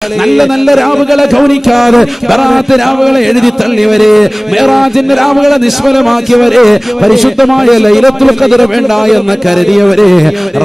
നല്ല നല്ല രാവുകളെ ഗൗനിക്കാതെ ബറാത്ത് രാവുകളെ എഴുതി തള്ളിയവരെ മേറാജിന്റെ രാവുകളെ നിഷ്ഫലമാക്കിയവരെ പരിശുദ്ധമായ ലൈലത്തുൽ കതിർ വേണ്ട എന്ന് കരുതിയവരെ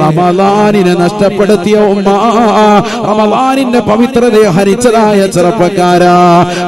റമദാനിനെ നഷ്ടപ്പെടുത്തിയ ഉമ്മ റമദാനിന്റെ പവിത്രതയെ ഹരിച്ചതായ ചെറുപ്പക്കാരാ.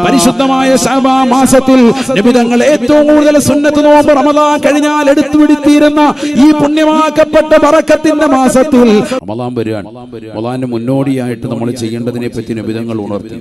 പരിശുദ്ധമായ ശബാ മാസത്തിൽ നിബിതങ്ങൾ ഏറ്റവും കൂടുതൽ സുന്നത്ത് നോമ്പ് റമദാൻ കഴിഞ്ഞാൽ എടുത്തു വിടുത്തിയിരുന്ന ഈ പുണ്യമാക്കപ്പെട്ട ബറക്കത്തിന്റെ മാസത്തിൽ റമദാൻ വരികയാണ്. മുന്നോടിയായിട്ട് നമ്മൾ ചെയ്യേണ്ടതിനെ പറ്റി നിബിതങ്ങൾ ഉണർത്തി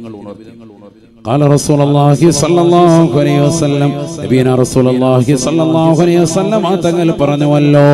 قال رسول الله صلى الله عليه وسلم നബീന رسول الله صلى الله عليه وسلم തങ്ങൾ പറഞ്ഞുവല്ലോ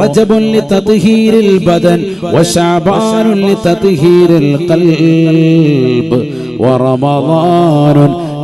റജബുൻ ലിതത്ഹീരിൽ ബദൻ വശഅബാൻ ലിതത്ഹീരിൽ ഖൽബ് വറമളാൻ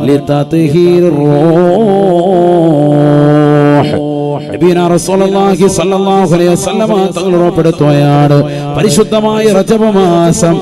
ലിതത്ഹീർ റൂഹ് തങ്ങൾ ഉറപ്പെടുത്തുകയാണ്. പരിശുദ്ധമായ റജബ് മാസം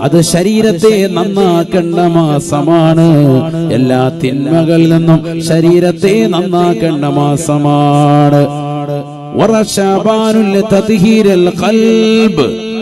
അത് ശരീരത്തെ നന്നാക്കേണ്ട മാസമാണ്. എല്ലാ തിന്മകളിൽ നിന്നും ശരീരത്തെ നന്നാക്കേണ്ട മാസമാണ്.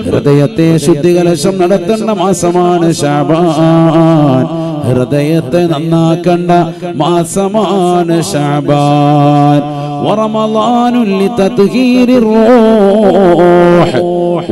ഹൃദയത്തെ ശുദ്ധികലശം നടത്തേണ്ട മാസമാണ് ഷാബാൻ ഹൃദയത്തെ നന്നാക്കേണ്ട മാസമാണ് ഷാബാൻ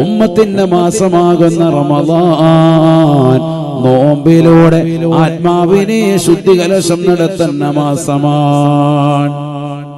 ഉമ്മത്തിന്റെ മാസമാകുന്ന റമദാൻ നോമ്പിലൂടെ ആത്മാവിനെ ശുദ്ധികലശം നടത്തുന്ന മാസമാണ്.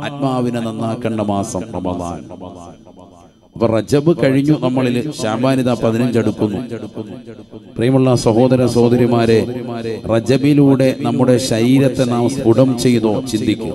ആത്മാവിനെ നന്നാക്കേണ്ട മാസം റമദാൻ അപ്പൊ റജബ് കഴിഞ്ഞു നമ്മളിൽ ശാമ്പാനിത പതിനഞ്ചെടുക്കുന്നു പ്രിയമുള്ള സഹോദര സഹോദരിമാരെ റജബിലൂടെ നമ്മുടെ ശരീരത്തെ നാം സ്ഫുടം ചെയ്തോ? ചിന്തിക്കൂ?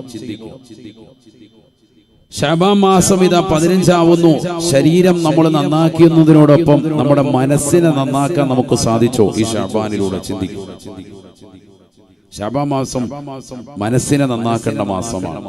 ശബാ മാസം ഇതാ പതിനഞ്ചാവുന്നു. ശരീരം നമ്മൾ നന്നാക്കുന്നതിനോടൊപ്പം നമ്മുടെ മനസ്സിനെ നന്നാക്കാൻ നമുക്ക് സാധിച്ചോ? ഈ ഷാബാനിലൂടെ ചിന്തിക്കും. ശബാ മാസം മനസ്സിനെ നന്നാക്കേണ്ട മാസമാണ്.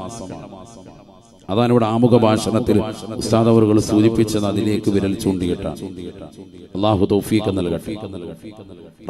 അതാണ് ഇവിടെ ആമുഖ ഭാഷണത്തിൽ ഉസ്താദ് സൂചിപ്പിച്ചത് അതിലേക്ക് വിരൽ ചൂണ്ടിയിട്ട അള്ളാഹു തൗഫീഖ് നൽകട്ടെ.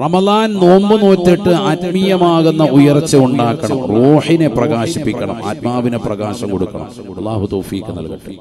റമലാൻ നോമ്പ് നോറ്റിട്ട് ആത്മീയമാകുന്ന ഉയർച്ച ഉണ്ടാക്കണം. റോഹിനെ പ്രകാശിപ്പിക്കണം. ആത്മാവിനെ പ്രകാശം കൊടുക്കണം. അള്ളാഹു തൗഫീഖ് നൽകട്ടെ.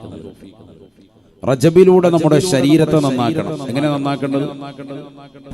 റജബിലൂടെ നമ്മുടെ ശരീരത്തെ നന്നാക്കണം. എങ്ങനെ നന്നാക്കേണ്ടത്?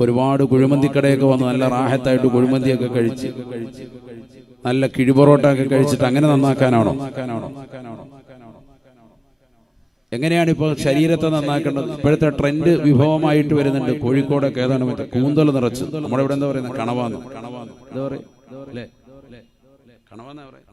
ഒരുപാട് ഒരുപാട് കുഴിമന്തിക്കടയൊക്കെ വന്ന്. നല്ല റാഹത്തായിട്ട് കുഴിമന്തിയൊക്കെ കഴിച്ച്. നല്ല കിഴിപൊറോട്ട ഒക്കെ കഴിച്ചിട്ട് അങ്ങനെ നന്നാക്കാനാണോ? എങ്ങനെയാണ് ഇപ്പോൾ ശരീരത്തെ നന്നാക്കേണ്ടത്? ഇപ്പോഴത്തെ ട്രെൻഡ് വിഭവമായിട്ട് വരുന്നുണ്ട്. കോഴിക്കോടൊക്കെ ഏതാണ് മറ്റേ കൂന്തൽ നിറച്ച്. നമ്മുടെ ഇവിടെ എന്താ പറയുന്നത്? കണവാന്ന്. എന്താ പറയും അല്ലേ? കണവാന്നാ പറയാ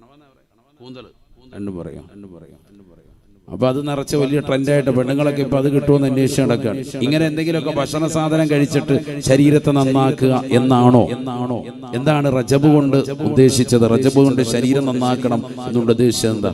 കൂന്തൽ രണ്ടും പറയാം. രണ്ടും പറയാം. അപ്പൊ അത് നിറച്ച് വലിയ ട്രെൻഡായിട്ട് പെണ്ണുങ്ങളൊക്കെ ഇപ്പൊ അത് കിട്ടുമെന്ന് അന്വേഷിച്ച് നടക്കുകയാണ് ഇങ്ങനെ എന്തെങ്കിലുമൊക്കെ ഭക്ഷണ സാധനം കഴിച്ചിട്ട് ശരീരത്തെ നന്നാക്കുക എന്നാണോ? എന്നാണോ? എന്താണ് റജബ് കൊണ്ട് ഉദ്ദേശിച്ചത്? റജബ് കൊണ്ട് ശരീരം നന്നാക്കണം എന്നുകൊണ്ട് ഉദ്ദേശിച്ചത് എന്താ?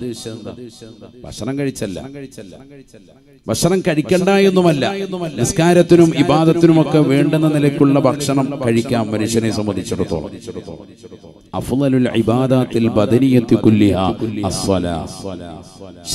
ഭക്ഷണം കഴിച്ചല്ല. ഭക്ഷണം കഴിക്കണ്ട എന്നുമല്ല നിസ്കാരത്തിനും ഇബാദത്തിനും ഒക്കെ വേണ്ടുന്ന നിലയ്ക്കുള്ള ഭക്ഷണം കഴിക്കാൻ മനുഷ്യനെ സംബന്ധിച്ചിടത്തോളം. ഇബാദത്തിൽ ബദനിയത്തി കുല്ലിഹ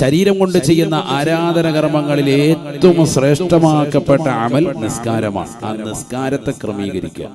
ശരീരം കൊണ്ട് ചെയ്യുന്ന ആരാധന കർമ്മങ്ങളിൽ ഏറ്റവും ശ്രേഷ്ഠമാക്കപ്പെട്ട അമൽ നിസ്കാരമാണ്. ആ നിസ്കാരത്തെ ക്രമീകരിക്കുക.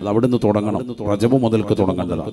അത് അവിടുന്ന് തുടങ്ങണം. റജബ് മുതൽക്ക് തുടങ്ങേണ്ടതാണ്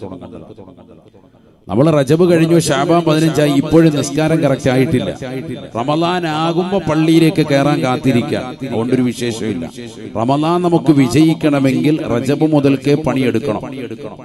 നമ്മൾ റജബ് കഴിഞ്ഞു ഷാബാൻ പതിനഞ്ചായി. ഇപ്പോഴും നിസ്കാരം കറക്റ്റ് ആയിട്ടില്ല. റമലാൻ ആകുമ്പോ പള്ളിയിലേക്ക് കയറാൻ കാത്തിരിക്കാം അതുകൊണ്ടൊരു വിശേഷമില്ല. റമലാൻ നമുക്ക് വിജയിക്കണമെങ്കിൽ റജബ് മുതൽക്കേ പണിയെടുക്കണം.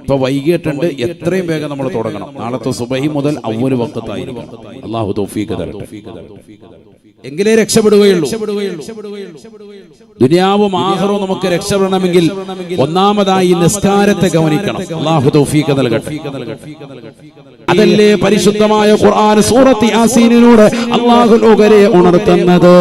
ഇപ്പൊ വൈകിട്ടുണ്ട് എത്രയും വേഗം നമ്മൾ തുടങ്ങണം. നാളത്തെ സുബഹി മുതൽ അവർ വക്കത്തായിരിക്കണം. അള്ളാഹു തോഫീഖ് തരട്ടെ. എങ്കിലേ രക്ഷപ്പെടുകയുള്ളൂ. ദുനിയാവും ആഹ്റവും നമുക്ക് രക്ഷപ്പെടണമെങ്കിൽ ഒന്നാമതായി നിസ്കാരത്തെ ഗവനിക്കണം അള്ളാഹു തൗഫീഖ് നൽകട്ടെ. അതല്ലേ പരിശുദ്ധമായ ഖുർആൻ സൂറത്തി യാസീനിലൂടെ അള്ളാഹു ലോകരെ ഉണർത്തുന്നത്.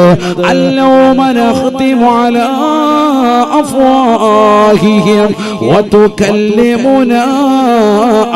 നഖ്തിമു അലാ അഫ്വാഹിഹിം വതുകല്ലിമുനാ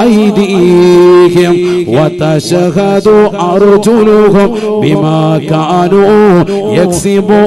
അയ്ദീഹിം വതശഹദു അർജുലുഹും ബിമാ കാനൂ യക്സിബൂൻ.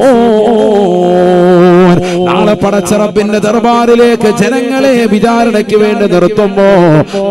നാളെ പടച്ചറപ്പിന്റെ ദർബാറിലേക്ക് ജനങ്ങളെ വിചാരണയ്ക്ക് വേണ്ടി നിർത്തുമ്പോ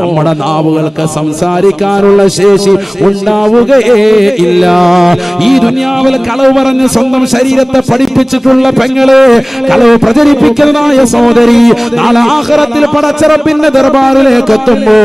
നമ്മുടെ നാവുകൾക്ക് സംസാരിക്കാനുള്ള ശേഷി ഉണ്ടാവുകയേ ഇല്ല. ഈ ദുനിയാവിൽ കളവ് പറഞ്ഞ് സ്വന്തം ശരീരത്തെ പഠിപ്പിച്ചിട്ടുള്ള പെങ്ങളെ കളവ് പ്രചരിപ്പിക്കുന്നതായ സോദരി നാളെ ആഹ്റത്തിൽ പടച്ചറപ്പിന്റെ ദർബാറിലേക്ക് എത്തുമ്പോ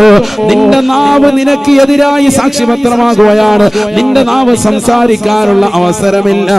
നിന്റെ നാവ് നിനക്ക് എതിരായി സാക്ഷിപത്രമാകുകയാണ് നിന്റെ നാവ് സംസാരിക്കാനുള്ള അവസരമില്ല.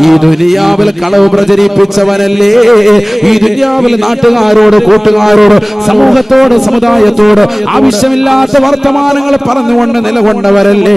ഈ ദുനിയാവിൽ കളവ് പ്രചരിപ്പിച്ചവനല്ലേ ഈ ദുന്യാവിലെ നാട്ടുകാരോട് കൂട്ടുകാരോട് സമൂഹത്തോട് സമുദായത്തോട് ആവശ്യമില്ലാത്ത വർത്തമാനങ്ങൾ പറഞ്ഞുകൊണ്ട് നിലകൊണ്ടവരല്ലേ?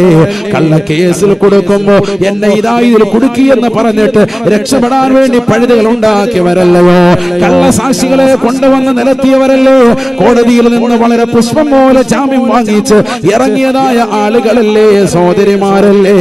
കള്ള കേസിൽ കൊടുക്കുമ്പോ എന്നെ ഇതാ ഇതിൽ കുടുക്കിയെന്ന് പറഞ്ഞിട്ട് രക്ഷപ്പെടാൻ വേണ്ടി പഴുതുകൾ ഉണ്ടാക്കിയവരല്ലയോ? കള്ള സാക്ഷികളെ കൊണ്ടുവന്ന് നിലത്തിയവരല്ലേ? കോടതിയിൽ നിന്ന് വളരെ പുഷ്പം പോലെ ജാമ്യം വാങ്ങിച്ച് ഇറങ്ങിയതായ ആളുകളല്ലേ? സഹോദരിമാരല്ലേ?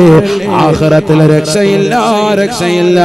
ആഹ്റത്തിൽ രക്ഷയില്ല രക്ഷയില്ല.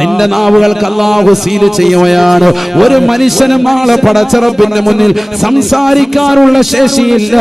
നിന്റെ നാവുകൾക്ക് അള്ളാഹു സീൽ ചെയ്യുകയാണ്. ഒരു മനുഷ്യനും നാളെ പടച്ചറപ്പിന്റെ മുന്നിൽ സംസാരിക്കാനുള്ള ശേഷിയില്ല.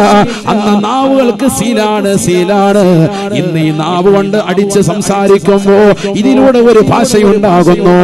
അന്ന് നാവുകൾക്ക് സീലാണ് സീലാണ്. ഇന്ന് ഈ നാവ് കൊണ്ട് അടിച്ച് സംസാരിക്കുമ്പോ ഇതിലൂടെ ഒരു ഭാഷയുണ്ടാകുന്നു.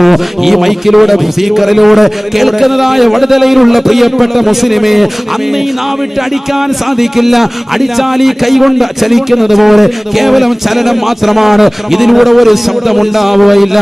ഈ മൈക്കിലൂടെ സ്പീക്കറിലൂടെ കേൾക്കുന്നതായ വടുതലയിലുള്ള പ്രിയപ്പെട്ട മുസ്ലിമേ അന്ന് ഈ നാവിട്ട് അടിക്കാൻ സാധിക്കില്ല. അടിച്ചാൽ ഈ കൈകൊണ്ട് ചലിക്കുന്നത് പോലെ കേവലം ചലനം മാത്രമാണ്. ഇതിലൂടെ ഒരു ശബ്ദം ഉണ്ടാവുകയില്ല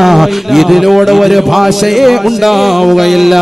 ഇതിലൂടെ ഒരു ഭാഷയെ ഉണ്ടാവുകയില്ല.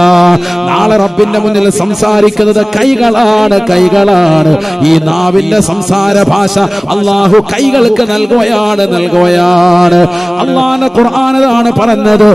നാളെ റബ്ബിന്റെ മുന്നിൽ സംസാരിക്കുന്നത് കൈകളാണ് കൈകളാണ്. ഈ നാവിന്റെ സംസാര ഭാഷ അള്ളാഹു കൈകൾക്ക് നൽകുകയാണ് നൽകുകയാണ്. അള്ളാഹ് ഖുർആാനതാണ് പറഞ്ഞത്.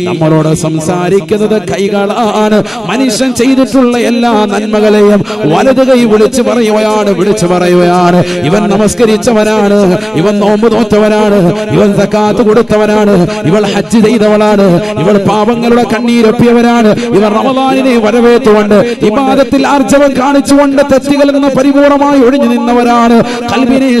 നമ്മളോട് സംസാരിക്കുന്നത് കൈകളാണ്. മനുഷ്യൻ ചെയ്തിട്ടുള്ള എല്ലാ നന്മകളെയും വലത് കൈ വിളിച്ചു പറയുകയാണ് വിളിച്ചു പറയുകയാണ്. ഇവൻ നമസ്കരിച്ചവനാണ് ഇവൻ നോമ്പ് തോറ്റവനാണ് ഇവൻ സക്കാത്ത് കൊടുത്തവനാണ്. ഇവൾ ഹജ്ജ് ചെയ്തവളാണ്. ഇവൾ പാപങ്ങളുടെ കണ്ണീരൊപ്പിയവരാണ് ഇവർ റമദാനിനെ വരവേറ്റുകൊണ്ട് ഇബാദത്തിൽ ആർജവം കാണിച്ചുകൊണ്ട് തെറ്റുകളിൽ നിന്ന് പരിപൂർണമായി ഒഴിഞ്ഞു നിന്നവരാണ്. കൽവിനെ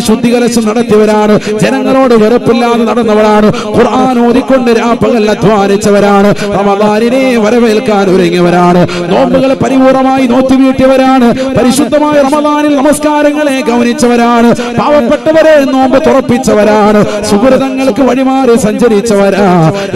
ശുദ്ധികലശം നടത്തിയവരാണ്. ജനങ്ങളോട് വെറുപ്പില്ലാതെ നടന്നവരാണ്. ഖുർആൻ ഓതിക്കൊണ്ട് രാപ്പകൽ അധ്വാനിച്ചവരാണ്. റമദാനിനെ വരവേൽക്കാൻ ഒരുങ്ങിയവരാണ്. നോമ്പുകൾ പരിപൂർണമായി നോറ്റുവീട്ടിയവരാണ്. പരിശുദ്ധമായ റമദാനിൽ നമസ്കാരങ്ങളെ ഗൗനിച്ചവരാണ്. പാവപ്പെട്ടവരെ നോമ്പ് തുറപ്പിച്ചവരാണ്. സുഹൃതങ്ങൾക്ക് വഴിമാറി സഞ്ചരിച്ചവരാ.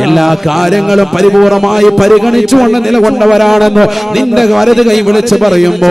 എല്ലാ കാര്യങ്ങളും പരിപൂർണമായി പരിഗണിച്ചുകൊണ്ട് നിലകൊണ്ടവരാണെന്ന് നിന്റെ വലത് കൈ വിളിച്ചു പറയുമ്പോ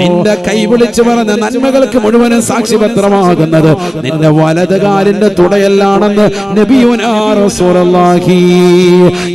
നിന്റെ കൈ വിളിച്ചു പറഞ്ഞ നന്മകൾക്ക് മുഴുവനും സാക്ഷിപത്രമാകുന്നത് നിന്റെ വലത് കാലിന്റെ തുടയല്ലാണെന്ന്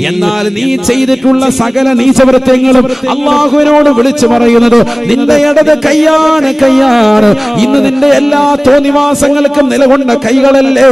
എന്നാൽ നീ ചെയ്തിട്ടുള്ള സകല നീചവൃത്യങ്ങളും അള്ളാഹുവിനോട് വിളിച്ചു പറയുന്നത് നിന്റെ ഇടത് കൈയാണ് കൈയാണ്. ഇന്ന് നിന്റെ എല്ലാ തോന്നിവാസങ്ങൾക്കും നിലകൊണ്ട കൈകളല്ലേ?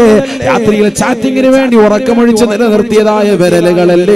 രാത്രിയിൽ ചാറ്റിങ്ങിന് വേണ്ടി ഉറക്കമൊഴിച്ച് നിലനിർത്തിയതായ വിരലുകളല്ലേ?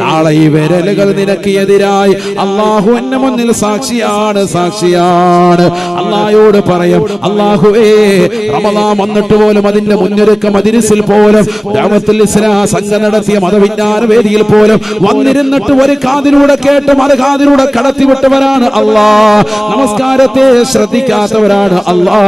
നാളെ ഈ വിരലുകൾ നിനക്ക് എതിരായി. അള്ളാഹു എന്നെ മുന്നിൽ സാക്ഷിയാണ് സാക്ഷിയാണ്. അള്ളാഹയോട് പറയും അള്ളാഹുവേ റമദാൻ വന്നിട്ട് പോലും അതിന്റെ മുന്നൊരുക്ക മദിരിസിൽ പോലും ഗ്രാമത്തിൽ സംഘം നടത്തിയ മതവിജ്ഞാന വേദിയിൽ പോലും വന്നിരുന്നിട്ട് ഒരു കാതിലൂടെ കേട്ട് മറു കാതിലൂടെ കടത്തിവിട്ടവരാണ് അള്ളാ നമസ്കാരത്തെ ശ്രദ്ധിക്കാത്തവരാണ് അള്ളാ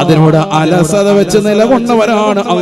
അതിനോട് അലസത വെച്ച് നിലകൊണ്ടവരാണ് അല്ലാ.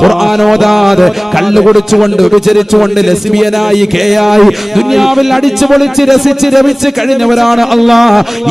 ഖുർആാനോദാതെ കള്ളു കുടിച്ചുകൊണ്ട് വിചരിച്ചുകൊണ്ട് ലസ്ബിയനായി കേയായി ദുനിയാവിൽ അടിച്ചു പൊളിച്ച് രസിച്ച് രമിച്ച് കഴിഞ്ഞവരാണ് അള്ളാ.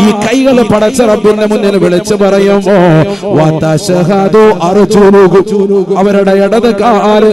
ഈ കൈകൾ പടച്ച റബ്ബിന്റെ മുന്നിൽ വിളിച്ചു പറയുമോ. അവരുടെ ഇടത് കാൽ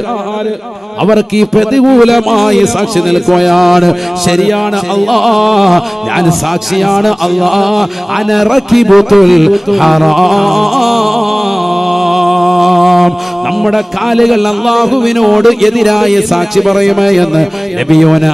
അവർക്ക് ഈ പ്രതികൂലമായി സാക്ഷി നിൽക്കുകയാണ്. ശരിയാണ് അല്ലാ ഞാൻ സാക്ഷിയാണ് അല്ലാ അനറക്കിബുത്തുൽ ഹറാം. നമ്മുടെ കാലുകൾ അള്ളാഹുവിനോട് എതിരായ സാക്ഷി പറയുമേ എന്ന് നബിയോന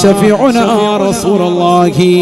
ഷഫിഉന റസൂലുള്ളാഹി.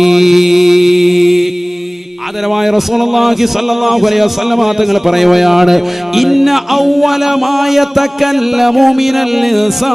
ആദരവായ റസൂലുള്ളാഹി സ്വല്ലല്ലാഹു അലൈഹി വസല്ലമ തങ്ങൾ പറയുകയാണ് ഇന്ന അവലമായ തകല്ലമു മിനൽ ഇൻസാൻ.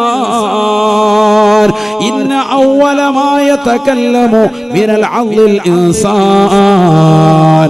ഇന്ന അവലമായ തകല്ലമു മിനൽ അദ്ലിൽ ഇൻസാൻ.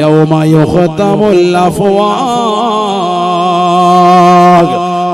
യൗമ യുഖതമുൽ അഫ്വാഗ്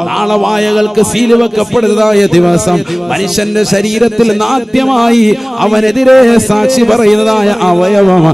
നാളെ വായകൾക്ക് വെക്കപ്പെടുന്നതായ ദിവസം മനുഷ്യന്റെ ശരീരത്തിൽ നാദ്യമായി അവനെതിരെ സാക്ഷി പറയുന്നതായ അവയവം.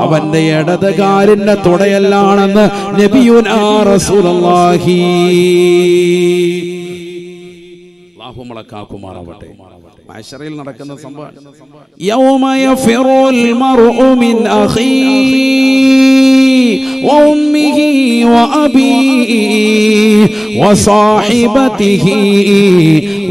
അവന്റെ ഇടതുകാലിന്റെ തുടയല്ലാണെന്ന് നബിയുനാ കാക്കുമാറാവട്ടെ. മഹ്ശറയിൽ നടക്കുന്ന സംഭവം യൗമ യഫിറുൽ മർഉ മിൻ അഖീ وأمه وأبيه وصاحبته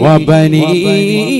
وبنيه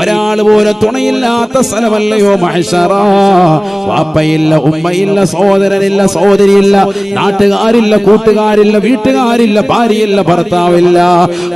ഒരാൾ പോലും തുണയില്ലാത്ത സ്ഥലമല്ലയോ മഹഷറ വാപ്പയില്ല ഉമ്മയില്ല സഹോദരനില്ല സഹോദരിയില്ല നാട്ടുകാരില്ല കൂട്ടുകാരില്ല വീട്ടുകാരില്ല ഭാര്യയില്ല ഭർത്താവില്ല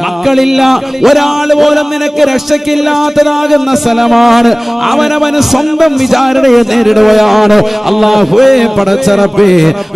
മക്കളില്ല ഒരാൾ പോലും നിനക്ക് രക്ഷയ്ക്കില്ലാത്തതാകുന്ന സ്ഥലമാണ്. അവനവന് സ്വന്തം വിചാരണയെ നേരിടുകയാണ്. അള്ളാഹുവേ പടച്ചറപ്പേ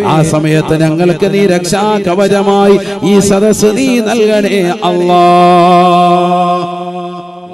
ആ സമയത്ത് ഞങ്ങൾക്ക് നീ രക്ഷാ കവചമായി ഈ സദസ് നീ നൽകണേ അല്ലാ.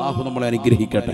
അള്ളാഹു നമ്മളെ അനുഗ്രഹിക്കട്ടെ.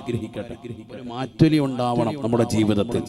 ഒരു മാറ്റൊലി ഉണ്ടാവണം നമ്മുടെ ജീവിതത്തിൽ.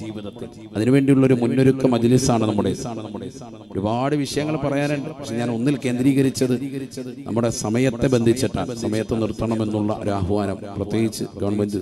അതിനുവേണ്ടിയുള്ള ഒരു മുന്നൊരുക്ക മജിലിസാണ് നമ്മുടെ ഒരുപാട് വിഷയങ്ങൾ പറയാനുണ്ട്. പക്ഷെ ഞാൻ ഒന്നിൽ കേന്ദ്രീകരിച്ചത് നമ്മുടെ സമയത്തെ ബന്ധിച്ചിട്ടാണ്. സമയത്ത് നിർത്തണമെന്നുള്ള ഒരു ആഹ്വാനം. പ്രത്യേകിച്ച് ഗവൺമെന്റ്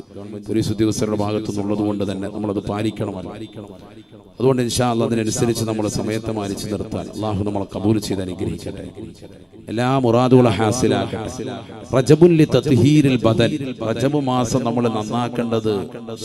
പോലീസ് ഉദ്യോഗസ്ഥരുടെ ഭാഗത്തു നിന്നുള്ളത് കൊണ്ട് തന്നെ നമ്മളത് പാലിക്കണമല്ലോ. അതുകൊണ്ട് ഇൻഷാ അല്ലാ അതിനനുസരിച്ച് നമ്മൾ സമയത്ത് മാനിച്ച് നിർത്താൻ അള്ളാഹു നമ്മളെ കബൂൽ ചെയ്ത് അനുഗ്രഹിക്കട്ടെ. എല്ലാ മുറാദുകളും തത്ഹീരിൽ ബദൽ. മാസം നമ്മൾ നന്നാക്കേണ്ടത്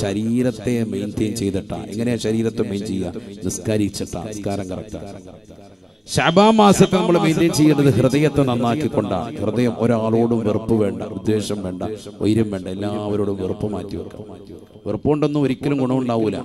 ശരീരത്തെ മെയിന്റെയിൻ ചെയ്തിട്ടാ. എങ്ങനെയാ ശരീരത്തെ മെയിൻ ചെയ്യുക? നിസ്കരിച്ചിട്ടാ. നിസ്കാരം കറക്റ്റാ ശബാ മാസത്തെ നമ്മൾ മെയിന്റെയിൻ ചെയ്യേണ്ടത് ഹൃദയത്തെ നന്നാക്കിക്കൊണ്ടാണ്. ഹൃദയം ഒരാളോടും വെറുപ്പ് വേണ്ട ഉദ്ദേശം വേണ്ട വൈര്യം വേണ്ട. എല്ലാവരോടും വെറുപ്പ് മാറ്റി വെക്കാം വെറുപ്പ് കൊണ്ടൊന്നും ഒരിക്കലും ഗുണമുണ്ടാവൂല.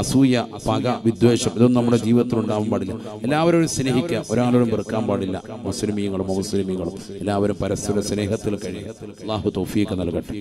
അസൂയ പക വിദ്വേഷം ഇതൊന്നും നമ്മുടെ ജീവിതത്തിൽ ഉണ്ടാവാൻ പാടില്ല. എല്ലാവരോടും സ്നേഹിക്കുക ഒരാളോടും വെറുക്കാൻ പാടില്ല. മുസ്ലിമീങ്ങളും മുസ്ലിമീങ്ങളും എല്ലാവരും പരസ്പര സ്നേഹത്തിൽ കഴിയും അള്ളാഹു തൗഫീഖ് നൽകട്ടെ.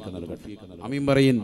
അമീൻ പറയും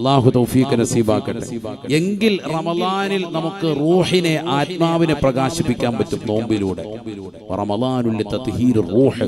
അള്ളാഹു തൗഫീഖ് നസീബാക്കട്ടെ. എങ്കിൽ റമദാനിൽ നമുക്ക് റൂഹിനെ ആത്മാവിനെ പ്രകാശിപ്പിക്കാൻ പറ്റും. നോമ്പിലൂടെ. തത്ഹീർ റൂഹ്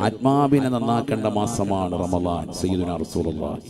ആത്മാവിനെ നന്നാക്കേണ്ട മാസമാണ് റമദാൻ സയ്യിദുനാ റസൂലുള്ളാഹി.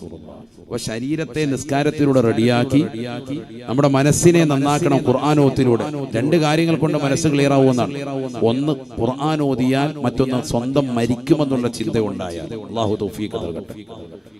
അപ്പൊ ശരീരത്തെ നിസ്കാരത്തിലൂടെ റെഡിയാക്കി നമ്മുടെ മനസ്സിനെ നന്നാക്കണം ഖുർആാനോത്തിലൂടെ. രണ്ട് കാര്യങ്ങൾ കൊണ്ട് മനസ്സ് ക്ലിയർ ആവുമെന്നാണ് ഒന്ന് ഖുർആൻ ഓതിയാൽ മറ്റൊന്ന് സ്വന്തം മരിക്കുമെന്നുള്ള ചിന്ത ഉണ്ടായാൽ അള്ളാഹു തൗഫീഖ് നൽകട്ടെ.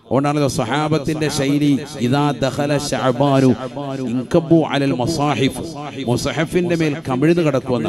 അതുകൊണ്ടാണല്ലോ സഹാബത്തിന്റെ ശൈലി ഇദാ ദഖല ഷഅബാനു ഇൻകബു അലൽ മസാഹിഫ്. മുസഹഫിന്റെ മേൽ കമിഴ്ന്നു കിടക്കുന്ന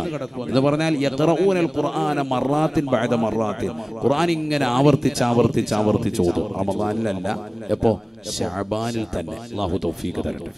എന്ന് പറഞ്ഞാൽ യഖറഊനൽ ഖുർആന മറാത്തിൻ ബഅദ മറാത്തിൻ. ഖുർആൻ ഇങ്ങനെ ആവർത്തിച്ച് ആവർത്തിച്ച് ആവർത്തിച്ച് ഓതും റമദാനിലല്ല. എപ്പോ? ഷഅബാനിൽ തന്നെ. അല്ലാഹു തൗഫീഖ് തരട്ടെ.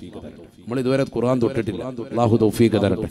നമ്മൾ ഇതുവരെ ഖുർആൻ തൊട്ടിട്ടില്ല. അല്ലാഹു തൗഫീഖ് തരട്ടെ.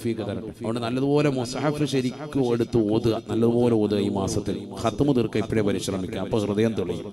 അതുകൊണ്ട് നല്ലതുപോലെ മുസഹഫ് ശരിക്കും എടുത്ത് ഓതുക. നല്ലതുപോലെ ഓതുക ഈ മാസത്തിൽ. ഖത്മു തീർക്ക ഇപ്പോഴേ പരിശ്രമിക്കുക. അപ്പോൾ ഹൃദയം തെളിയും.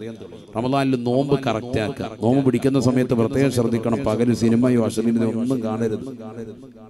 റമദാനിൽ നോമ്പ് കറക്റ്റ് ആക്കുക നോമ്പ് പിടിക്കുന്ന സമയത്ത് പ്രത്യേകം ശ്രദ്ധിക്കണം. പകൽ സിനിമയോ അശ്ലീലതയോ ഒന്നും കാണരുത്.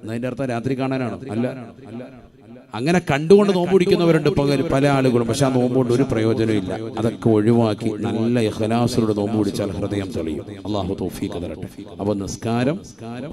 അതിന്റെ അർത്ഥം രാത്രി കാണാനാണ്? അല്ല. അങ്ങനെ കണ്ടുകൊണ്ട് നോമ്പ് പിടിക്കുന്നവരുണ്ട് പല ആളുകളും. പക്ഷെ ആ നോമ്പ് കൊണ്ട് ഒരു പ്രയോജനമില്ല അതൊക്കെ ഒഴിവാക്കി നല്ല ഇഖലാസിലൂടെ നോമ്പ് പിടിച്ചാൽ ഹൃദയം തെളിയും. അള്ളാഹു തൗഫീഖ് തരട്ടെ. അപ്പൊ നിസ്കാരം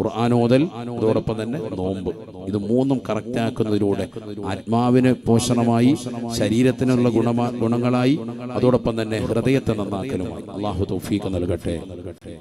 ഖുർആാനോദൽ അതോടൊപ്പം തന്നെ നോമ്പ്. ഇത് മൂന്നും കറക്റ്റ് ആക്കുന്നതിലൂടെ ആത്മാവിന് പോഷണമായി ശരീരത്തിനുള്ള ഗുണമാ ഗുണങ്ങളായി അതോടൊപ്പം തന്നെ ഹൃദയത്തെ നന്നാക്കലുമായി. അള്ളാഹു തോഫീക്ക് നൽകട്ടെ.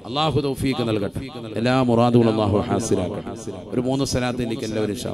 അള്ളാഹു തോഫീക്ക് നൽകട്ടെ. എല്ലാ മുറാദുകളും അള്ളാഹു ഹാസിലാക്കട്ടെ. ഒരു മൂന്ന് സ്ഥലത്ത് എനിക്ക് എല്ലാവരും ഇൻഷാ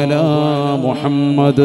على محمد.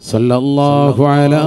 صلى الله على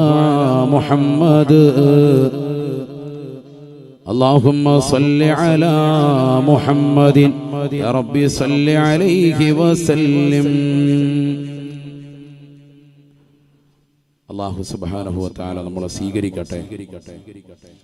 محمد. اللهم صل على محمد. يا رب صل عليه وسلم. അള്ളാഹു സുബാനുഭവത്താല താല നമ്മളെ സ്വീകരിക്കട്ടെ.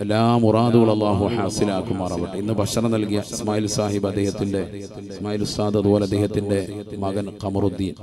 എല്ലാ മുറാദുകളും അള്ളാഹു ഹാസിലാക്കുമാറാവട്ടെ. ഇന്ന് ഭക്ഷണം നൽകിയ ഇസ്മായിൽ സാഹിബ് അദ്ദേഹത്തിന്റെ ഇസ്മായിൽ ഉസ്താദ് അതുപോലെ അദ്ദേഹത്തിന്റെ മകൻ ഖമറുദ്ദീൻ.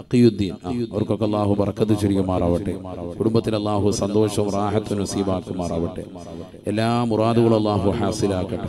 തഖിയുദ്ദീൻ. ആ, അവർക്കൊക്കെ അള്ളാഹു ബർക്കത്ത് ചുരുക്കുമാറാവട്ടെ കുടുംബത്തിൽ അള്ളാഹു സന്തോഷവും റാഹത്തും നസീബാക്കുമാറാവട്ടെ. എല്ലാ മുറാദുകളും അള്ളാഹു ഹാസിലാക്കട്ടെ.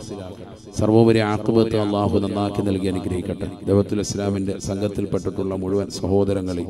സർവോപരി ആക്കുപത്ത് അള്ളാഹു നന്നാക്കി നൽകി അനുഗ്രഹിക്കട്ടെ. ദൈവത്തുൽ ഇസ്ലാമിന്റെ സംഘത്തിൽപ്പെട്ടിട്ടുള്ള മുഴുവൻ സഹോദരങ്ങളെ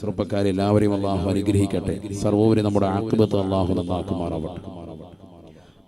ചെറുപ്പക്കാരെ എല്ലാവരെയും അള്ളാഹു അനുഗ്രഹിക്കട്ടെ. സർവോപരി നമ്മുടെ ആക്കുപത്ത് അള്ളാഹു നന്നാക്കുമാറാവട്ടെ.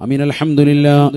أمين الحمد لله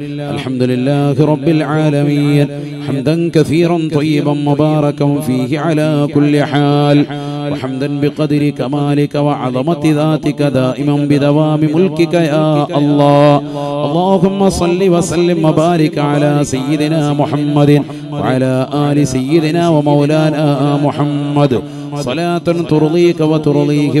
الحمد لله رب العالمين حمدا كثيرا طيبا مباركا فيه على كل حال وحمدا بقدر كمالك وعظمة ذاتك دائما بدوام ملكك يا الله اللهم صل وسلم وبارك على سيدنا محمد وعلى آل سيدنا ومولانا محمد صلاة ترضيك وترضيه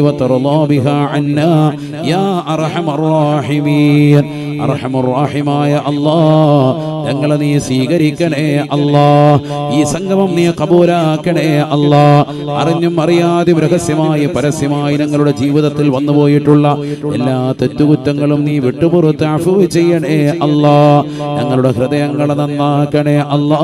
وترضى بها عنا. يا أرحم الراحمين. أرحم الراحم يا الله. ഞങ്ങളെ നീ സ്വീകരിക്കണേ അല്ലാ. ഈ സംഗമം നീ കബൂലാക്കണേ അല്ലാ. അറിഞ്ഞും അറിയാതെയും രഹസ്യമായി പരസ്യമായി ഞങ്ങളുടെ ജീവിതത്തിൽ വന്നുപോയിട്ടുള്ള എല്ലാ തെറ്റുകുറ്റങ്ങളും നീ വിട്ടുപുറത്ത് അഫുവ് ചെയ്യണേ അല്ലാ. ഞങ്ങളുടെ ഹൃദയങ്ങളെ നന്നാക്കണേ അല്ലാ.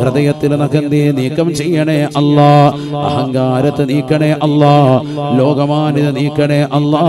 ഹൃദയത്തിൽ നഖന്തി നീക്കം ചെയ്യണേ അല്ലാ. അഹങ്കാരത്തെ നീക്കണേ അല്ലാ. ലോകമാന്യത നീക്കണേ അല്ലാ.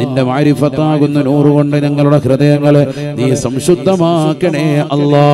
നിന്റെ മാരിഫത്താകുന്ന നൂറുകൊണ്ട് ഞങ്ങളുടെ ഹൃദയങ്ങളെ നീ സംശുദ്ധമാക്കണേ അല്ലാ.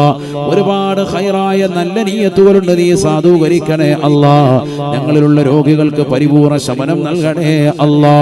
ഒരുപാട് ഹൈറായ നല്ല നീയത്തുകളുണ്ട് നീ സാധൂകരിക്കണേ അല്ലാ. ഞങ്ങളിലുള്ള രോഗികൾക്ക് പരിപൂർണ ശമനം നൽകണേ അല്ലാ.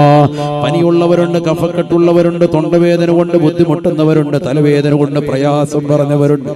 പനിയുള്ളവരുണ്ട് കഫക്കെട്ടുള്ളവരുണ്ട് തൊണ്ടവേദന കൊണ്ട് ബുദ്ധിമുട്ടുന്നവരുണ്ട് തലവേദന കൊണ്ട് പ്രയാസം പറഞ്ഞവരുണ്ട്.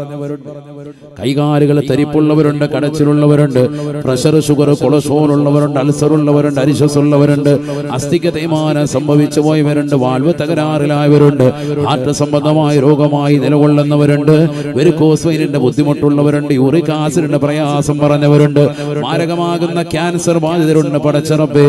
കൈകാലുകൾ തരിപ്പുള്ളവരുണ്ട് കടച്ചിലുള്ളവരുണ്ട് പ്രഷർ ഷുഗർ കൊളസ്ട്രോൾ ഉള്ളവരുണ്ട് അൾസർ ഉള്ളവരുണ്ട് അരിശസ് ഉള്ളവരുണ്ട് അസ്ഥിക്ക് തേയ്മാനം സംഭവിച്ചു പോയവരുണ്ട് വാൽവ് തകരാറിലായവരുണ്ട് ഹാർട്ട് സംബന്ധമായ രോഗമായി നിലകൊള്ളുന്നവരുണ്ട് വെരുക്കോസ്വൈനിന്റെ ബുദ്ധിമുട്ടുള്ളവരുണ്ട് യൂറിക് ആസിഡിന്റെ പ്രയാസം പറഞ്ഞവരുണ്ട് മാരകമാകുന്ന ക്യാൻസർ ബാധിതരുണ്ട് പടച്ചറപ്പേ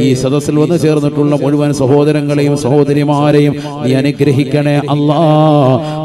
ഈ സദസ്സിൽ വന്ന് ചേർന്നിട്ടുള്ള മുഴുവൻ സഹോദരങ്ങളെയും സഹോദരിമാരെയും നീ അനുഗ്രഹിക്കണേ അല്ലാ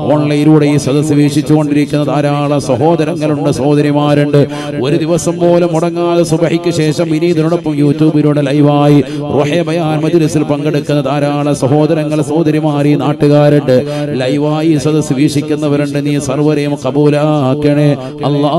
ഓൺലൈനിലൂടെ ഈ സദസ്സ് വീക്ഷിച്ചുകൊണ്ടിരിക്കുന്ന ധാരാളം സഹോദരങ്ങളുണ്ട് സഹോദരിമാരുണ്ട്. ഒരു ദിവസം പോലും മുടങ്ങാതെ സുബഹിക്ക് ശേഷം ഇനി ഇതിനോടൊപ്പം യൂട്യൂബിലൂടെ ലൈവായി റുഹേ ബയാൻ മജ്ലിസിൽ പങ്കെടുക്കുന്ന ധാരാളം സഹോദരങ്ങൾ സഹോദരിമാർ ഈ നാട്ടുകാരുണ്ട്. ലൈവായി സദസ് വീക്ഷിക്കുന്നവരുണ്ട്. നീ സർവരെയും കബൂലാക്കണേ അല്ലാ.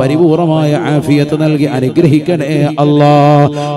പരിപൂർണമായ ആഫിയത്ത് നൽകി അനുഗ്രഹിക്കണേ അല്ലാ.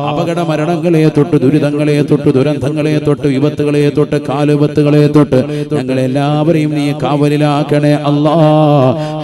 അപകട മരണങ്ങളെ തൊട്ട് ദുരിതങ്ങളെ തൊട്ട് ദുരന്തങ്ങളെ തൊട്ട് വിപത്തുകളെ തൊട്ട് കാലുപത്തുകളെ തൊട്ട് ഞങ്ങളെല്ലാവരെയും നീ കാവലിലാക്കണേ അല്ലാ.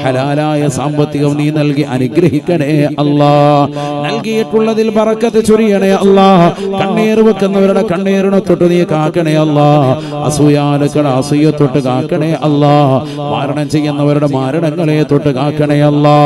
ഹലാലായ സാമ്പത്തികം നീ നൽകി അനുഗ്രഹിക്കണേ അല്ലാ. നൽകിയിട്ടുള്ളതിൽ പറക്കത്ത് ചൊരിയണേ അല്ലാ. കണ്ണീർ വെക്കുന്നവരുടെ കണ്ണീരിനെ തൊട്ട് നീ കാക്കണേ അല്ലാ. അസൂയാലുക്കളുടെ അസൂയ തൊട്ട് കാക്കണേ അല്ലാ. മാരണം ചെയ്യുന്നവരുടെ മാരണങ്ങളെ തൊട്ട് കാക്കണേ അല്ലാ.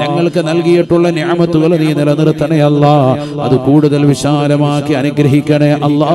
ഞങ്ങൾക്ക് നൽകിയിട്ടുള്ള ഞാമത്തുകൾ നീ നിലനിർത്തണേ അല്ലാ. അത് കൂടുതൽ വിശാലമാക്കി അനുഗ്രഹിക്കണേ അല്ലാ.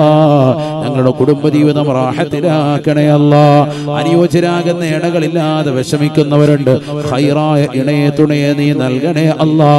ഞങ്ങളുടെ കുടുംബജീവിതം റാഹത്തിലാക്കണേ അല്ലാ. അനുയോജ്യരാകുന്ന ഇടകളില്ലാതെ വിഷമിക്കുന്നവരുണ്ട്. ഹൈറായ ഇണയെ തുണയെ നീ നൽകണേ അല്ലാ.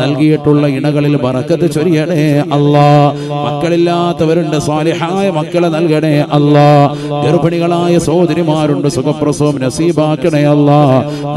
നൽകിയിട്ടുള്ള ഇണകളിൽ ബറക്കത്ത് ചൊരിയണേ അല്ലാ. മക്കളില്ലാത്തവരുണ്ട് സ്വാലിഹായ മക്കളെ നൽകണേ അല്ലാ. ഗർഭിണികളായ സഹോദരിമാരുണ്ട് സുഖപ്രസവം നസീബാക്കണേ അല്ലാ.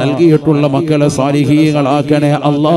നൽകിയിട്ടുള്ള മക്കളെ സ്വാലിഹീങ്ങളാക്കണേ അല്ലാ.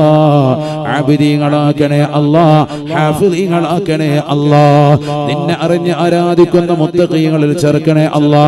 ആബിദീങ്ങളാക്കണേ അല്ലാ. ഹാഫിദീങ്ങളാക്കണേ അല്ലാ. നിന്നെ അറിഞ്ഞ് ആരാധിക്കുന്ന മുത്തഖീങ്ങളിൽ ചേർക്കണേ അല്ലാ.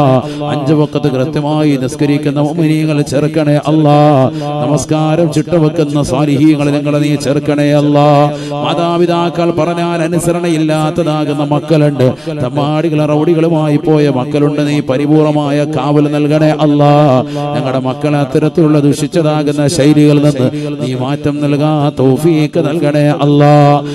അഞ്ചു വക്കത്ത് കൃത്യമായി നിസ്കരിക്കുന്ന മുഅ്മിനീങ്ങളിൽ ചേർക്കണേ അല്ലാ. നമസ്കാരം ചിട്ടവെക്കുന്ന സാലിഹീങ്ങളെ ഞങ്ങളെ നീ ചേർക്കണേ അല്ലാ. മാതാപിതാക്കൾ പറഞ്ഞാൽ അനുസരണയില്ലാത്തതാകുന്ന മക്കളുണ്ട്. തമ്മാടികളും റൗഡികളുമായി പോയ മക്കളുണ്ട്. നീ പരിപൂർണമായ കാവൽ നൽകണേ അല്ലാ. ഞങ്ങളുടെ മക്കളെ അത്തരത്തിലുള്ള ദുഷിച്ചതാകുന്ന ശൈലികളിൽ നിന്ന് നീ മാറ്റം നൽകാ. തൗഫീക്ക് നൽകണേ അല്ലാ.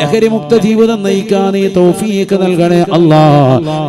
ലഹരി മുക്ത ജീവിതം നയിക്കാൻ നീ തോഫിയേക്ക് നൽകണേ അല്ലാ.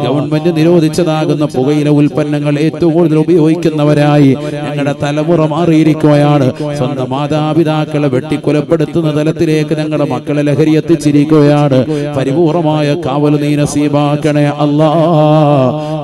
ഗവൺമെന്റ് നിരോധിച്ചതാകുന്ന പുകയില ഉൽപ്പന്നങ്ങൾ ഏറ്റവും കൂടുതൽ ഉപയോഗിക്കുന്നവരായി ഞങ്ങളുടെ തലമുറ മാറിയിരിക്കുകയാണ് സ്വന്തം മാതാപിതാക്കളെ വെട്ടിക്കൊലപ്പെടുത്തുന്ന തലത്തിലേക്ക് ഞങ്ങളുടെ മക്കളെ ലഹരി എത്തിച്ചിരിക്കുകയാണ്. പരിപൂർണമായ കാവൽ നീ നസീബാക്കണേ അല്ലാ.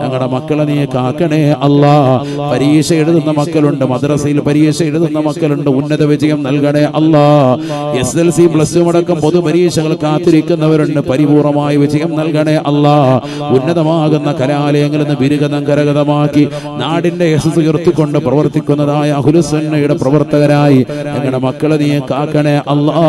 ഞങ്ങളുടെ മക്കളെ നീ കാക്കണേ അല്ലാ. പരീക്ഷ എഴുതുന്ന മക്കളുണ്ട് മദ്രസയിൽ പരീക്ഷ എഴുതുന്ന മക്കളുണ്ട് ഉന്നത വിജയം നൽകണേ അല്ലാ. S L C plus two അടക്കം പൊതുപരീക്ഷകൾ കാത്തിരിക്കുന്നവരുണ്ട് പരിപൂർണമായ വിജയം നൽകണേ അല്ലാ. ഉന്നതമാകുന്ന കലാലയങ്ങളിൽ നിന്ന് ബിരുഗതം കരഗതമാക്കി നാടിന്റെ യശസ് ഉയർത്തിക്കൊണ്ട് പ്രവർത്തിക്കുന്നതായ അഹുലുസന്നയുടെ പ്രവർത്തകരായി ഞങ്ങളുടെ മക്കളെ നീ കാക്കണേ? അല്ലാ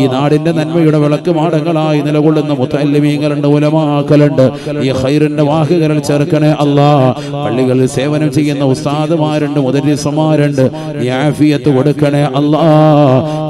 ഈ നാടിന്റെ നന്മയുടെ വിളക്ക് മാടങ്ങളായി നിലകൊള്ളുന്ന മുത്തല്ലിമീങ്ങളുണ്ട് ഉലമാക്കലുണ്ട് ഈ ഹൈറിന്റെ വാഹകരൽ ചേർക്കണേ അല്ലാ പള്ളികളിൽ സേവനം ചെയ്യുന്ന ഉസ്താദുമാരുണ്ട് മുദരിസമാരുണ്ട് ഈ ആഫിയത്ത് കൊടുക്കണേ അല്ലാ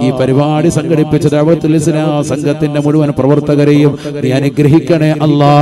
ഈ പരിപാടി സംഘടിപ്പിച്ച ദഅവത്തുൽ ഇസ്ലാം സംഘത്തിന്റെ മുഴുവൻ പ്രവർത്തകരെയും നീ അനുഗ്രഹിക്കണേ അല്ലാ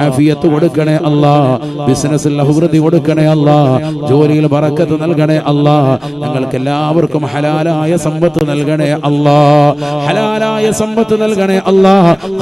ആഫിയത്ത് കൊടുക്കണേ അല്ലാ ബിസിനസ്സിൽ അഭിവൃദ്ധി കൊടുക്കണേ അല്ലാ ജോലിയിൽ പറക്കത്ത് നൽകണേ അല്ലാ ഞങ്ങൾക്ക് എല്ലാവർക്കും ഹലാലായ സമ്പത്ത് നൽകണേ അല്ലാ. ഹലാലായ സമ്പത്ത് നൽകണേ അല്ലാ.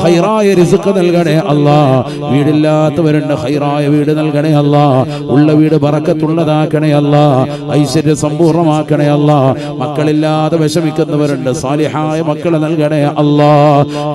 ഹൈറായ റിസ്ക് നൽകണേ അല്ലാ. വീടില്ലാത്തവരുണ്ട് ഹൈറായ വീട് നൽകണേ അല്ലാ. ഉള്ള വീട് ബറക്കത്തുള്ളതാക്കണേ അല്ലാ. ഐശ്വര്യ സമ്പൂർണമാക്കണേ അല്ലാ. മക്കളില്ലാതെ വിഷമിക്കുന്നവരുണ്ട്. സാലിഹായ മക്കളെ നൽകണേ അല്ലാ.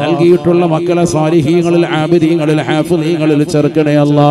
നൽകിയിട്ടുള്ള മക്കളെ സാലിഹീങ്ങളിൽ ആബിദീങ്ങളിൽ ഹാഫിദീങ്ങളിൽ ചേർക്കണേ അല്ലാ.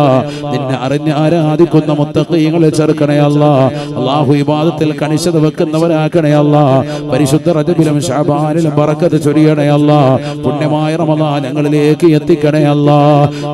നിന്നെ അറിഞ്ഞ ആരാധിക്കുന്ന മുത്തഖീങ്ങളിൽ ചേർക്കണേ അല്ലാ. അല്ലാഹു ഇബാദത്തിൽ കണിശത വെക്കുന്നവരാക്കണേ അല്ല. പരിശുദ്ധ റജബിലും ഷാബാനിലും പറക്കത് ചൊരിയണേ അല്ല. പുണ്യമായ റമദാൻ ഞങ്ങളിലേക്ക് എത്തിക്കണേ അല്ല.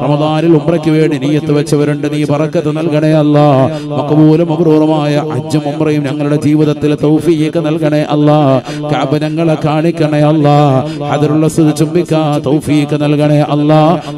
റമദാനിൽ ഉംറയ്ക്ക് വേണ്ടി നീയത്ത് വെച്ചവരുണ്ട് നീ പറക്കത്ത് നൽകണേ അല്ല. മക്കബൂലും അപൂർവമായ അജ്ജും ഉംറയും ഞങ്ങളുടെ ജീവിതത്തിൽ തൗഫീഖ് നൽകണേ അല്ല. കാബ ഞങ്ങളെ കാണിക്കണേ അല്ല. അതിലുള്ള സ്ഥിതി ചുംബിക്കാ തൗഫീഖ് നൽകണേ അല്ല.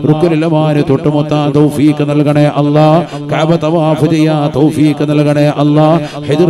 റുക്കുലിലമാര് തൊട്ടുമുത്താ തൗഫീഖ് നൽകണേ അല്ല. കാബ തവാഫ് ചെയ്യാ തൗഫീഖ് നൽകണേ അല്ല. ഹിജർ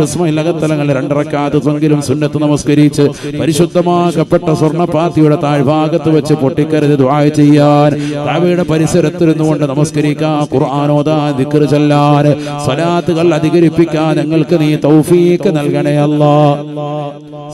രണ്ടറക്കാത്ത് സ്വങ്കിലും സുന്നത്ത് നമസ്കരിച്ച് പരിശുദ്ധമാക്കപ്പെട്ട സ്വർണപാത്തിയുടെ താഴ്ഭാഗത്ത് വെച്ച് പൊട്ടിക്കരുത് ദുആ ചെയ്യാൻ താവയുടെ പരിസരത്തിരുന്നുകൊണ്ട് നമസ്കരിക്കാൻ ഖുർആാനോദാ ദിക്ർ ചൊല്ലാൻ സ്വലാത്തുകൾ അധികരിപ്പിക്കാൻ ഞങ്ങൾക്ക് നീ തൗഫീക്ക് നൽകണേ അല്ല.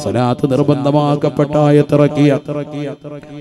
സ്വലാത്ത് നിർബന്ധമാക്കപ്പെട്ട ആയത്തിറക്കിയ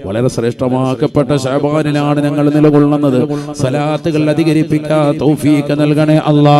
വളരെ ശ്രേഷ്ഠമാക്കപ്പെട്ട ശബാനിലാണ് ഞങ്ങൾ നിലകൊള്ളുന്നത്. സ്വലാത്തുകൾ അധികരിപ്പിക്കാൻ തൗഫീക്ക് നൽകണേ അല്ലാ.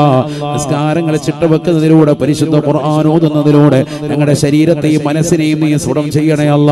നിസ്കാരങ്ങളെ ചിട്ടവെക്കുന്നതിലൂടെ പരിശുദ്ധ ഖുർആൻ ഓതുന്നതിലൂടെ ഞങ്ങളുടെ ശരീരത്തെയും മനസ്സിനെയും നീ സുഖം ചെയ്യണേ അല്ല.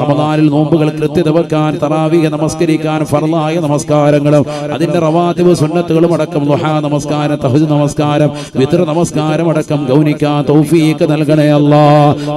റമദാനിൽ നോമ്പുകൾ കൃത്യത വെക്കാൻ തറാവിക നമസ്കരിക്കാൻ ഫർലായ നമസ്കാരങ്ങളും അതിന്റെ റവാതിബ് സുന്നത്തുകളും അടക്കം ദുഹാ നമസ്കാരം തഹജ് നമസ്കാരം വിത്ര നമസ്കാരം അടക്കം ഗൗനിക്കാൻ തൗഫീഖ് നൽകണേ അല്ല.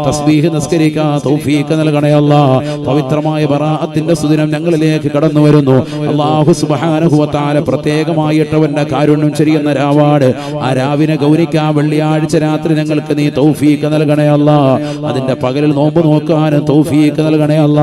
തസ്ബീഹ് നമസ്കരിക്കാൻ തൗഫീഖ് നൽകണേ അല്ല. പവിത്രമായ ബറാഅത്തിന്റെ സുദിനം ഞങ്ങളിലേക്ക് കടന്നു വരുന്നു. അല്ലാഹു സുബ്ഹാനഹു വ തആല പ്രത്യേകമായിട്ടവന്റെ കാരുണ്യം ചെറിയ രാവാട് ആ രാവിനെ ഗൗനിക്കാൻ വെള്ളിയാഴ്ച രാത്രി ഞങ്ങൾക്ക് നീ തൗഫീക്ക് നൽകണേ അല്ല. അതിന്റെ പകലിൽ നോമ്പ് നോക്കാനും തൗഫീക്ക് നൽകണേ അല്ല.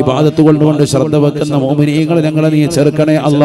ഇബാദത്ത് കൊണ്ടുകൊണ്ട് ശ്രദ്ധ വെക്കുന്ന മോമിനീകൾ ഞങ്ങളെ നീ ചെറുക്കണേ അല്ല.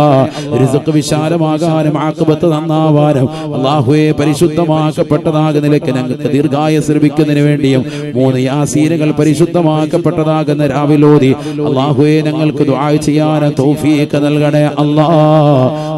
റിസുക്ക് വിശാലമാകാനും ആക്കുപത്ത് നന്നാവാനും അള്ളാഹുയെ പരിശുദ്ധമാക്കപ്പെട്ടതാകുന്ന നിലയ്ക്ക് ഞങ്ങൾക്ക് ദീർഘായ ലഭിക്കുന്നതിന് വേണ്ടിയും മൂന്ന് യാസീനുകൾ പരിശുദ്ധമാക്കപ്പെട്ടതാകുന്ന രാവിലോതി അള്ളാഹുയെ ഞങ്ങൾക്ക് ചെയ്യാൻ തൗഫീഖ് നൽകണേ അല്ലാ.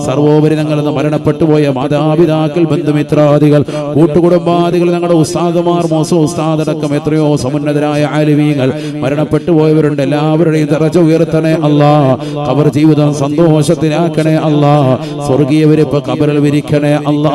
സർവോപരി ഞങ്ങളെന്ന് മരണപ്പെട്ടുപോയ മരണപ്പെട്ടു മാതാപിതാക്കൾ ബന്ധുമിത്രാദികൾ കൂട്ടുകുടുംബാദികൾ ഞങ്ങളുടെ ഉസ്താദുമാർ മോസ ഉസ്താദടക്കം എത്രയോ സമുന്നതരായ ആലിമീങ്ങൾ മരണപ്പെട്ടു പോയവരുണ്ട്. എല്ലാവരുടെയും തിറച്ച ഉയർത്തണേ അല്ലാ. ഖബർ ജീവിതം സന്തോഷത്തിലാക്കണേ അല്ലാ. സ്വർഗീയവരിപ്പ് കബറിൽ വിരിക്കണേ അല്ലാ.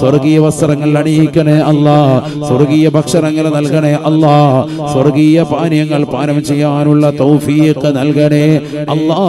സ്വർഗീയ വസ്ത്രങ്ങൾ അണിയിക്കണേ അല്ലാ. സ്വർഗീയ ഭക്ഷണങ്ങൾ നൽകണേ അല്ലാ. സ്വർഗീയ പാനീയങ്ങൾ പാനം ചെയ്യാനുള്ള തൗഫീഖ് നൽകണേ അല്ലാ.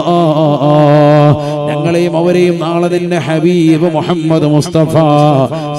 ഞങ്ങളെയും അവരെയും നാളെ നിന്നെ ഹബീബ് മുഹമ്മദ് മുസ്തഫ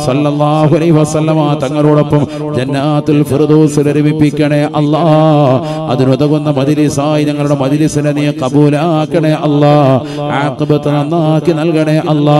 സല്ലല്ലാഹു അലൈഹി വസല്ലമ തങ്ങളോടൊപ്പം ജന്നാത്തുൽ രമിപ്പിക്കണേ അല്ലാ. അതിനുതകുന്ന മതിലിസായി ഞങ്ങളുടെ മതിലിസിനെ നീ കബൂലാക്കണേ അല്ലാ. ആഖിബത്ത് നന്നാക്കി നൽകണേ അല്ലാ.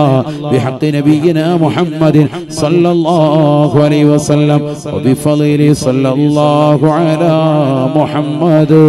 ബിഹഖി നബിയിന മുഹമ്മദിൻ സല്ലല്ലാഹു അലൈഹി വസല്ലം വബിഫളിലി സല്ലല്ലാഹു അലാ മുഹമ്മദ്.